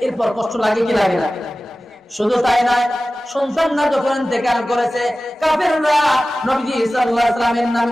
এরপর কষ্ট লাগে কি লাগে না? শুধু করেছে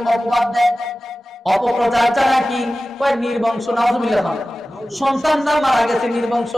অপবাদ দেয়। অপপ্রচার কি? নির্বংশ নাউজুবিল্লাহ। মারা গেছে নির্বংশ।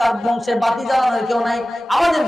তার বংশের বাতি জ্বালানোর কেউ নাই। আমাদের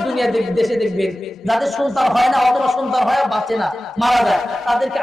দেশে দেখবেন, যাদের সন্তান হয় না, অথবা সন্তান হয় বাঁচে না, মারা যায়, তাদেরকে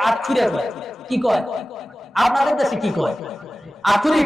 কি কয়? আপনাদের দেশে কি কয়?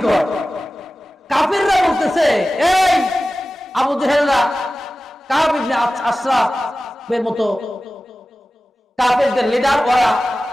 কয়। বলতেছে, এই আবু জেহেলরা আশরাফের মতো কাফেরদের লিডার ওরা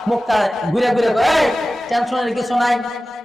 মুখটা ঘুরে ঘুরে টেনশনের কিছু নাই।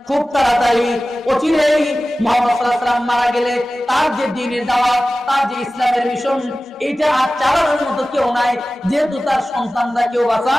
খুব তাড়াতাড়ি অচিরেই মোহাম্মদ মারা গেলে তার যে দ্বীনের দাওয়াত, তার যে ইসলামের মিশন এইটা আর চালানোর মতো কেউ নাই। যেহেতু তার সন্তানরা কেউ বাঁচা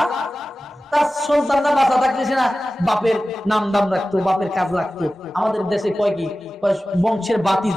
বংশের বাতি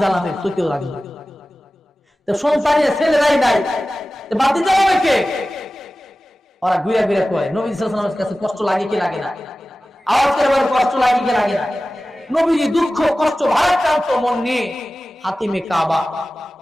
বাতি কে? ওরা ঘুরে ঘুরে নবী কাছে কষ্ট লাগে কি লাগে না? কষ্ট লাগে না। নবীজি দুঃখ, কষ্ট মন নিয়ে হাতিমে কাবা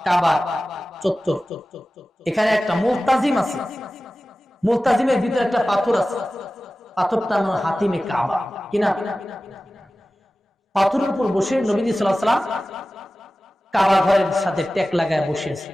কাবা, চত্বর। এখানে একটা মুলতাজিম আছে। মুলতাজিমের ভিতরে একটা পাথর আছে। পাথরটার নাম হাতিমে কাবা। কিনা? পাথরের উপর বসে নবীজি সাল্লাল্লাহু কাবা ঘরের সাথে টেক লাগায় বসে আছে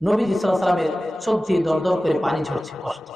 নবীজি আলাইহি সাল্লামের দিয়ে দরদর করে পানি ঝরছে। কষ্ট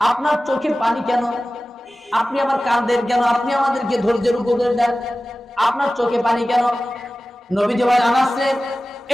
আপনার চোখে পানি কেন? আপনি আমার কাঁদেন কেন? আপনি আমাদেরকে ধৈর্যের উপদেশ দেন। আপনার চোখে পানি কেন? নবীজি ভাই আনাসে,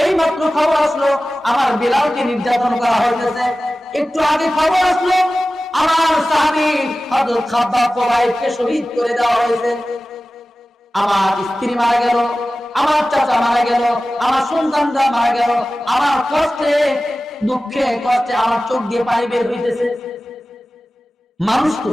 এই মাত্র খবর আসলো, আমার বিলালকে নির্যাতন করা হয়েছে একটু আগে খবর আসলো, আমার সাহাবী হযরত খাব্বাব শহীদ করে দেওয়া হয়েছে। আমার স্ত্রী মারা গেল। আমার চাচা মারা গেল, আমার সন্তানরা মারা গেল, আমার কষ্টে, দুঃখে, কষ্টে আমার চোখ দিয়ে পানি বের হইতেছে। মানুষ তো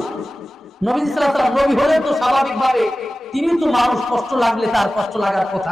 কষ্ট লাগলে তার কষ্ট লাগার কথা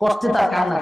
কষ্টে তার কান্না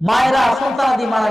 মায়েরা মারা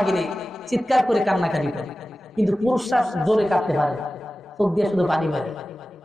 চিৎকার করে কান্নাকাটি করে, কিন্তু পুরুষরা জোরে কাঁদতে পারে। চোখ দিয়ে শুধু পানি মারে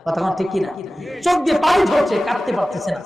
কথা ঠিক কিনা চোখ দিয়ে পানি ঝরছে, কাঁদতে পারতেছে না।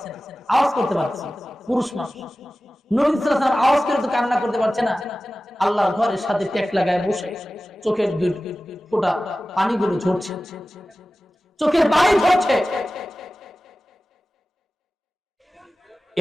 আওয়াজ করতে পারছে পুরুষ মানুষ।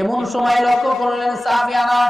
এমন সময় লক্ষ্য করলেন সাহাবিয়ানা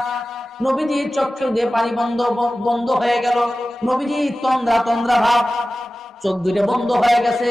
নবীজি চক্ষু দিয়ে পানি বন্ধ বন্ধ হয়ে গেল। নবীজি তন্দ্রা তন্দ্রা ভাব। চোখ দুটো বন্ধ হয়ে গেছে।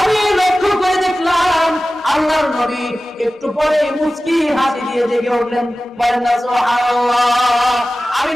আমি লক্ষ্য করে দেখলাম, আল্লাহর নবী একটু পরে মুচকি হাসি দিয়ে জেগে উঠলেন। বলেন না সুবহানাল্লাহ। আমি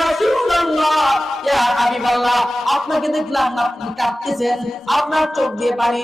রাসূলুল্লাহ, ইয়া আপনাকে দেখলাম আপনি কাঁদতেছেন, আপনার চোখ দিয়ে পানি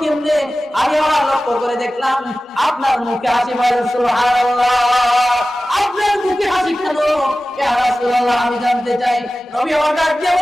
কেমনে? আমি লক্ষ্য করে দেখলাম, আপনার মুখে হাসি সুবহানাল্লাহ। আপনার মুখে হাসি কেন? ইয়া রাসূলুল্লাহ, আমি জানতে চাই। নবী আমার ডাক দিয়ে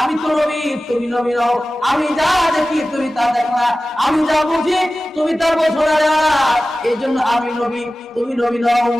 আমি তো নবী তুমি নবী নও। আমি যা দেখি তুমি তা দেখো না। আমি যা বুঝি তুমি তা বোঝো না। এই জন্য আমি নবী, তুমি নবী নও।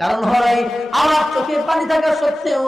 কারণ হয় আমার চোখে পানি থাকা সত্ত্বেও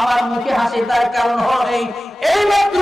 আমার মুখে হাসি তার কারণ হয় এই মাত্র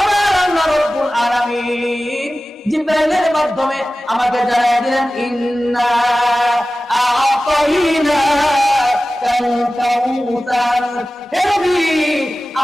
আমার আল্লাহ রব্বুল আলামিন জিব্রাইলের মাধ্যমে আমাকে জানাই দিলেন, ইন্না আতাইনা কাউসার। হে নবী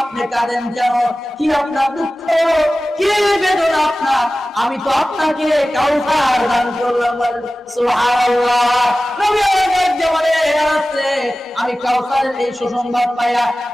আপনি কাঁদেন যেন কি আপনার দুঃখ? কি বেদনা আপনার? আমি তো আপনাকে কাউসার দান করলাম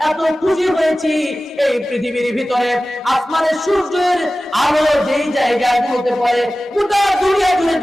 এত খুশি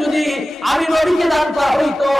যদি আমি নবীকে দান করা হইতো,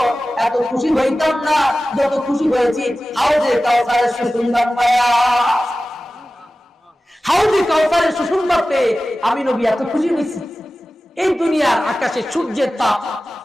এত খুশি হইতাম না, যত খুশি হয়েছি হাউজে কাউসারের সুসংবাদ পাইয়া। হাউজে কাউসারের সুসংবাদ পেয়ে আমি নবী এত খুশি হয়েছি। এই দুনিয়ার আকাশে সূর্যের তাপ,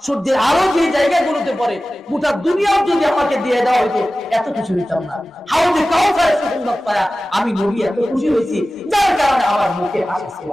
সূর্যের আলো যে জায়গাগুলোতে পড়ে, গোটা দুনিয়াও যদি আমাকে দিয়ে দেওয়া হইতো, এত কিছু হইতাম না। হাউজে কাউসারের সুসংবাদ পায়া আমি নবী এত খুশি হয়েছি, যার কারণে আমার মুখে হাসি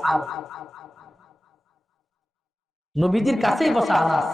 নবীজির কাছেই বসা আনাস।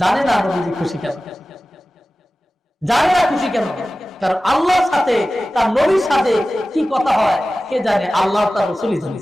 জানে না নবীজি খুশি কেন? খুশি কেন? কারণ আল্লাহর সাথে, তার নবীর সাথে কি কথা হয়, কে জানে? আল্লাহ তার জানে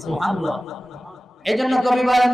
এই জন্য কবি বলেন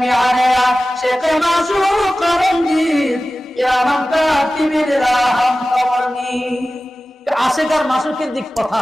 আশেকার মাসুকের দিক কথা।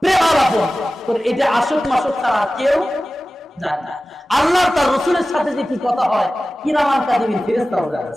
প্রেম আলাপন তোর এটা আশক মাসুক ছাড়া কেউ আল্লাহ তার রসুলের সাথে যে কি কথা হয় কিরামান কাদিবির ফেরেস্তাও জানে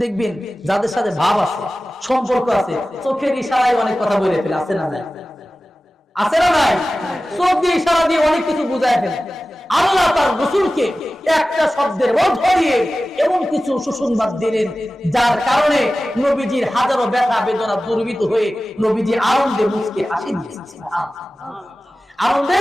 দেখবেন যাদের সাথে ভাব আছে, সম্পর্ক আছে, চোখের ইশারায় অনেক কথা বলে ফেলে, আছে না নাই? আছে না নাই? চোখ দিয়ে ইশারা দিয়ে অনেক কিছু বুঝায় ফেলে। আল্লাহ তার রসুলকে একটা শব্দের মধ্য দিয়ে এমন কিছু সুসংবাদ দিলেন, যার কারণে নবীজির হাজারো ব্যথা বেদনা দুর্বিত হয়ে নবীজি আনন্দে মুসকে হাসি দিয়েছে আনন্দে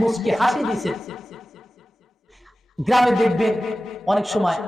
মুসকে হাসি দিয়েছে গ্রামে দেখবেন অনেক সময়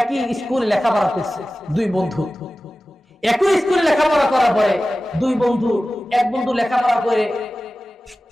একই স্কুল লেখাপড়া করছে দুই বন্ধু। একই স্কুলে লেখাপড়া করার পরে দুই বন্ধু, এক বন্ধু লেখাপড়া করে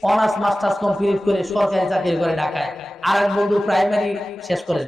অনার্স, মাস্টার্স কমপ্লিট করে সরকারি চাকরি করে ঢাকায় আর এক বন্ধু প্রাইমারি শেষ করে।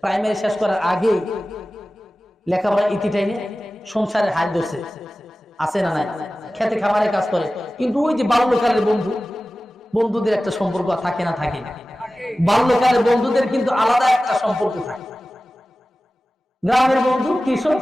প্রাইমারি শেষ করার আগে লেখাপড়া ইতি টাইমে সংসারের হাত ধরছে। আছে না নাই? খেতে খামারে কাজ করে। কিন্তু ওই যে বাল্যকালের বন্ধু, বন্ধুদের একটা সম্পর্ক থাকে না থাকে না। বাল্যকালের বন্ধুদের কিন্তু আলাদা একটা সম্পর্ক থাকে। গ্রামের বন্ধু কৃষক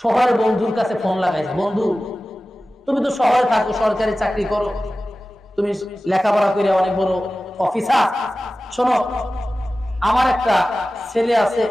শহরের বন্ধুর কাছে ফোন লাগাইছে বন্ধু, তুমি তো শহরে থাকো, সরকারি চাকরি করো। তুমি লেখাপড়া করে অনেক বড় অফিসার শোনো, আমার একটা ছেলে আছে,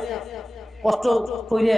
কষ্ট করে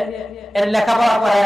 এর লেখাপড়া করায়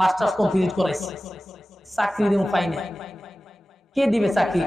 মাস্টার্স কমপ্লিট করাইছে। চাকরি দিব পাইনি কে দিবে চাকরি?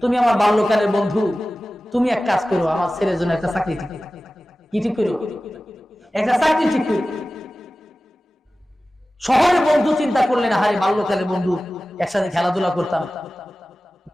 তুমি আমার বাল্যকালের বন্ধু। তুমি এক কাজ করো, আমার ছেলের জন্য একটা চাকরি ঠিক কি ঠিক করো? একটা চাকরি ঠিক করো। শহরে বন্ধু চিন্তা করলেন হারে বাল্যকালের বন্ধু, একসাথে খেলাধুলা করতাম।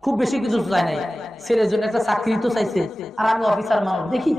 খুব বেশি কিছু চাই নাই। ছেলের জন্য একটা চাকরি তো চাইছে, আর আমি অফিসার মানুষ, দেখি।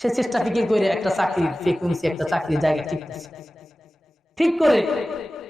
সে চেষ্টা ফিকে করে একটা চাকরি ফেকুনিছে একটা চাকরির জায়গা ঠিক। ঠিক করে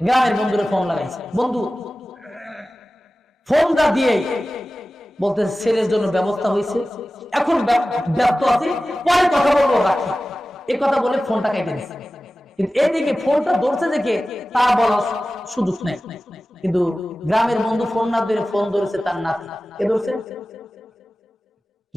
গ্রামের বন্ধুরা ফোন লাগাইছে। বন্ধু, ফোনটা দিয়ে বলতে ছেলের জন্য ব্যবস্থা হয়েছে। এখন ব্য- ব্যস্ত আছে, পরে কথা বলব, রাখি। এই কথা বলে ফোনটা কেটে দিচ্ছে কিন্তু এদিকে ফোনটা ধরছে দেখে তা বলার সুযোগ নেই। কিন্তু গ্রামের বন্ধু ফোন না ধরে ফোন ধরেছে তার নাতি। কে ধরছে?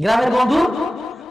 গ্রামের বন্ধু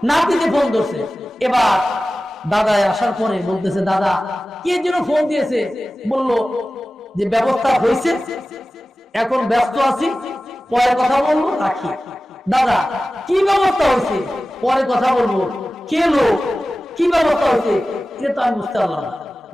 নাতিকে ফোন ধরছে। এবার দাদা আসার পরে বলতেছে, দাদা, কে যেন ফোন দিয়েছে? বলল, যে ব্যবস্থা হয়েছে এখন ব্যস্ত আছি, পরে কথা বলব, রাখি। দাদা, কি ব্যবস্থা হয়েছে? পরে কথা বলব। কে লোক? কি ব্যবস্থা হয়েছে? এটা তো আমি বুঝতে পারলাম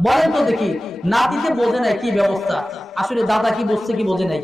বলেন তো দেখি নাতিতে বোঝে নাই কি ব্যবস্থা? আসলে দাদা কি বুঝছে কি বোঝে নাই?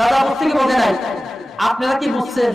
দাদা বুঝছে কি বোঝে নাই? আপনারা কি বুঝছেন?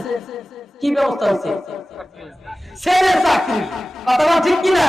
কি ব্যবস্থা হয়েছে? ছেলে চাকরি। কথা ঠিক কিনা?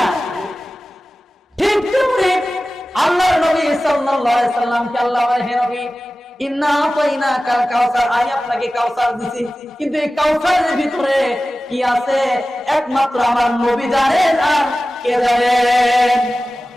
ঠিক তেমনি আল্লাহর নবী সাল্লাল্লাহু আলাইহি সাল্লামকে আল্লাহ বলে, হে নবী, ইন্না আতাইনা কাল কাউসার। আমি আপনাকে কাউসার দিছি, কিন্তু এই কাউসারের ভিতরে কি আছে? একমাত্র আমার নবী জানেন আর কে জানেন?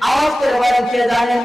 আওয়াজ করে বলেন, কে জানেন?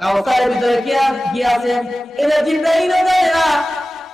কাউসারের ভিতরে কি কি আছে? এটা জিব্রাইলও জানে না,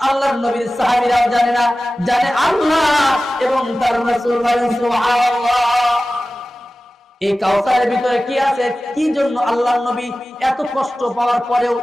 আল্লাহর নবীর সাহাবীরাও জানে না। জানে আল্লাহ এবং তার রাসূল বলেন, সুবহানাল্লাহ। এই কাউসারের ভিতরে কি আছে? কি জন্য আল্লাহ নবী এত কষ্ট পাওয়ার পরেও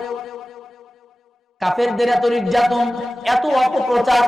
কাফেরদের এত নির্যাতন, এত অপপ্রচার,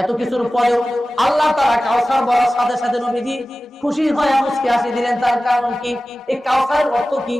এত কিছুর পরেও আল্লাহ তারা কাউসার বলার সাথে সাথে নবীজি খুশি হয়ে মুসকে আসি দিলেন। তার কারণ কি? এই কাউসারের অর্থ কি?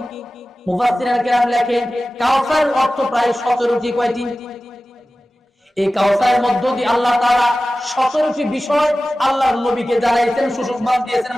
মুফাসসিরিন কেরাম লেখেন কাউসারের অর্থ প্রায় 17টি কয়টি? এই কাউসারের মধ্য দিয়ে আল্লাহ তাআলা 17টি বিষয় আল্লাহর নবীকে জানাইছেন সুসংবাদ দিয়েছেন।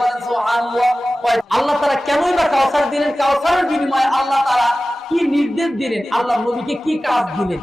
আল্লাহ তাআলা কেনই বা কাউসার দিলেন? কাউসারের বিনিময়ে আল্লাহ তাআলা কি নির্দেশ দিলেন? আল্লাহর নবীকে কি কাজ দিলেন?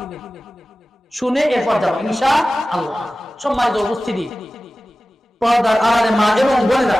শুনে এরপর যাব, ইনশাআল্লাহ। সম্মানিত উপস্থিতি, পর্দার আড়ালে মা এবং বোনেরা,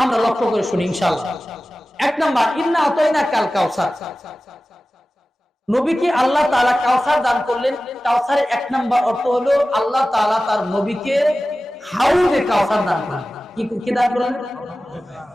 আমরা লক্ষ্য করে শুনি, ইনশাআল্লাহ। এক নাম্বার, ইন্না আতাইনা কাল কাউসার। নবীকে আল্লাহ তাআলা কাউসার দান করলেন। কাউসারের এক নাম্বার অর্থ হলো আল্লাহ তাআলা তার নবীকে হাউজে কাউসার দান করলেন কি কি দান করলেন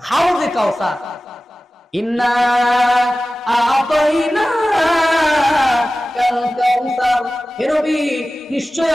হাউজে কাউসার।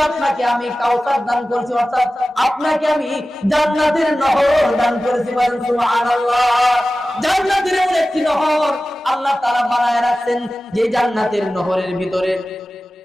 আপনাকে আমি কাউসার দান করেছি, অর্থাৎ আপনাকে আমি জান্নাতের নহর দান করেছি সুবহানাল্লাহ। জান্নাতের একটি নহর আল্লাহ তাআলা বানায় রাখছেন, যে জান্নাতের নহরের ভিতরে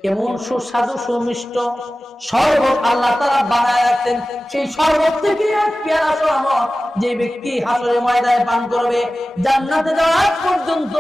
এমন সুস্বাদু, সুমিষ্ট আল্লাহ তারা বানায় রাখছেন। সেই থেকে শরবত যে ব্যক্তি হাসরে ময়দানে পান করবে, জান্নাতে যাওয়ার পর্যন্ত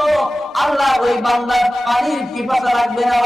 আল্লাহ ওই বান্দার পানির পিপাসা রাখবে না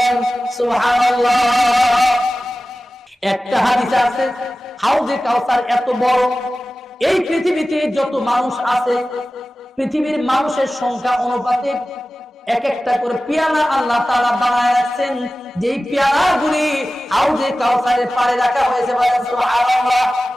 সুবহানাল্লাহ। একটা হাদিসে আছে, হাউজে কাউসার এত বড়, এই পৃথিবীতে যত মানুষ আছে পৃথিবীর মানুষের সংখ্যা অনুপাতে এক একটা করে পিয়ালা আল্লাহ তাআলা বানায় রাখছেন। যেই পিয়ালাগুলি হাউজে কাউসারের পাড়ে রাখা হয়েছে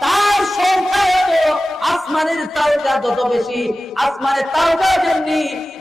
তার সংখ্যা এত, আসমানের তারকা যত বেশি, আসমানের তারকা যেমনি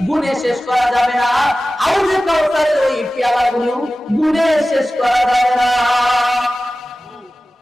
গুণে শেষ করা যাবে না। হাউজে কাউসারের ওই পিয়ালাগুলো গুণে শেষ করা যাবে না।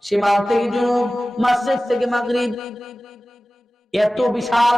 সীমান্ত থেকে জুনুব মাসজিদ থেকে মাগরিব এত বিশাল।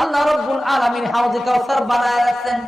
আল্লাহ রাব্বুল আলামিন হাউজে কাউসার বানায় রাখছেন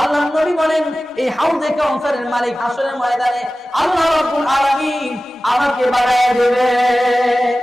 আল্লাহ নবী বলেন, এই হাউজে কাউসারের মালিক হাসরের ময়দানে আল্লাহ রাব্বুল আলামিন আমাকে বানায় দেবেন।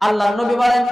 আল্লাহ নবী বলেন,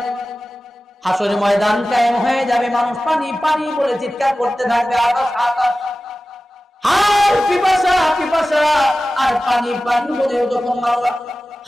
হাসরের ময়দান কায়েম হয়ে যাবে, মানুষ পানি পানি বলে চিৎকার করতে থাকবে, আকাশ আকাশ। আর পিপাসা পিপাসা, আর পানি পানি বলে যখন মাওলা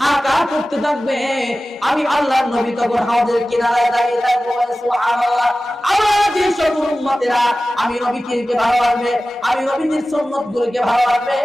হাহাকার করতে থাকবে। আমি আল্লাহর নবী তখন হাউজের কিনারায় দাঁড়িয়ে থাকব সুবহানাল্লাহ। আমার যে সকল উম্মতেরা। আমি নবীকে ভালোবাসবে, আমি নবীর সুন্নাত গুলোকে ভালোবাসবে।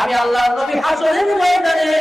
আমি আল্লাহর নবী হাসরের ময়দানে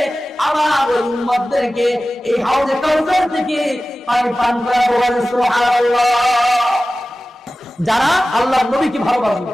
আমার উম্মতদেরকে এই হাউজে কাউসার থেকে পানি পান করাবো সুবহানাল্লাহ। যারা আল্লাহর নবীকে ভালোবাসবে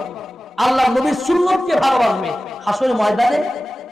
আল্লাহ নবীর সুন্নতকে ভালোবাসবে হাসর ময়দানে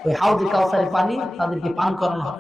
ওই হাউজে কাউসারের পানি তাদেরকে পান করানো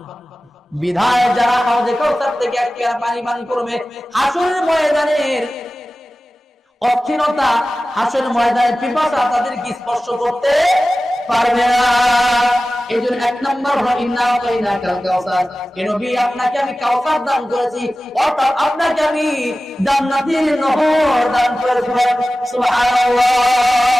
বিধায় যারা হাউজে কাউসার থেকে এক পেয়ালা পানি পান করবে ময়দানের অক্ষীণতা ময়দানের পিপাসা তাদেরকে স্পর্শ করতে পারবে না। আপনাকে আমি কাউসার করেছি, অর্থাৎ আপনাকে আমি নহর দান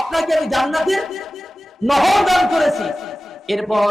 আপনাকে আমি জান্নাতের নহর দান করেছি। এরপর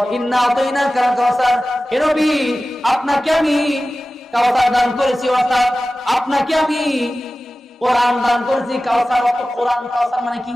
আপনাকে আমি কাউসার দান করেছি, অর্থাৎ আপনাকে আমি কোরআন দান করেছি। কাউসার অর্থ কোরআন কাউসার মানে কি?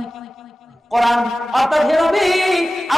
কোরআন। অর্থাৎ হে নবী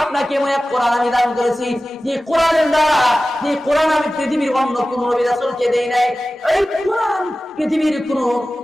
আপনাকে আমি এক কোরআন আমি দান করেছি। যে কোরআনের দ্বারা, যে কোরআন আমি পৃথিবীর অন্য কোন নবী রাসূলকে দেই নাই, এই কোরআন পৃথিবীর কোন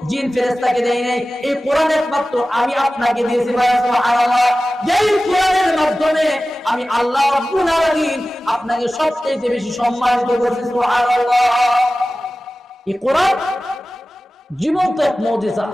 জিন ফেরেশতাকে দেই নাই। এই কোরআন একমাত্র আমি আপনাকে দিয়েছি সুবহানাল্লাহ। যেই কোরআনের মাধ্যমে আমি আল্লাহ রাব্বুল আলামিন আপনাকে সবচেয়ে বেশি সম্মানিত করেছি, সুবহানাল্লাহ। এই কোরআন জীবন্ত এক মৌজিজা।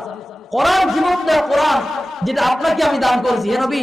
কোরআন জীবন্ত কোরআন। যেটা আপনাকে আমি দান করেছি। হে নবী,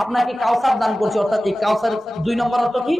আপনাকে কাউসার দান করেছি, অর্থাৎ এই কাউসার দুই নম্বর অর্থ কি?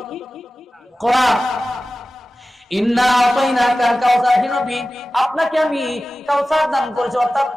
নবী, আপনাকে আমি কাউসার দান করেছি, অর্থাৎ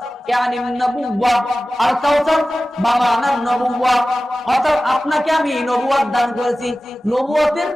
নবুয়াত দান করেছি। নবুয়াতের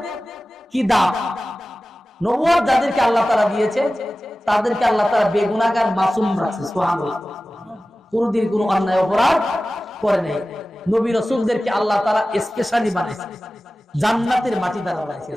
কি দাম? নবুয়াত যাদেরকে আল্লাহ তারা দিয়েছে, তাদেরকে আল্লাহ তাআলা বেগুনাহগার মাসুম রাখছে, সুবহানাল্লাহ। কোনদিন কোনো অন্যায় অপরাধ করে নাই। নবী রসুলদেরকে আল্লাহ তারা স্পেশালি বানাইছে। জান্নাতের মাটি দ্বারা বানাইছে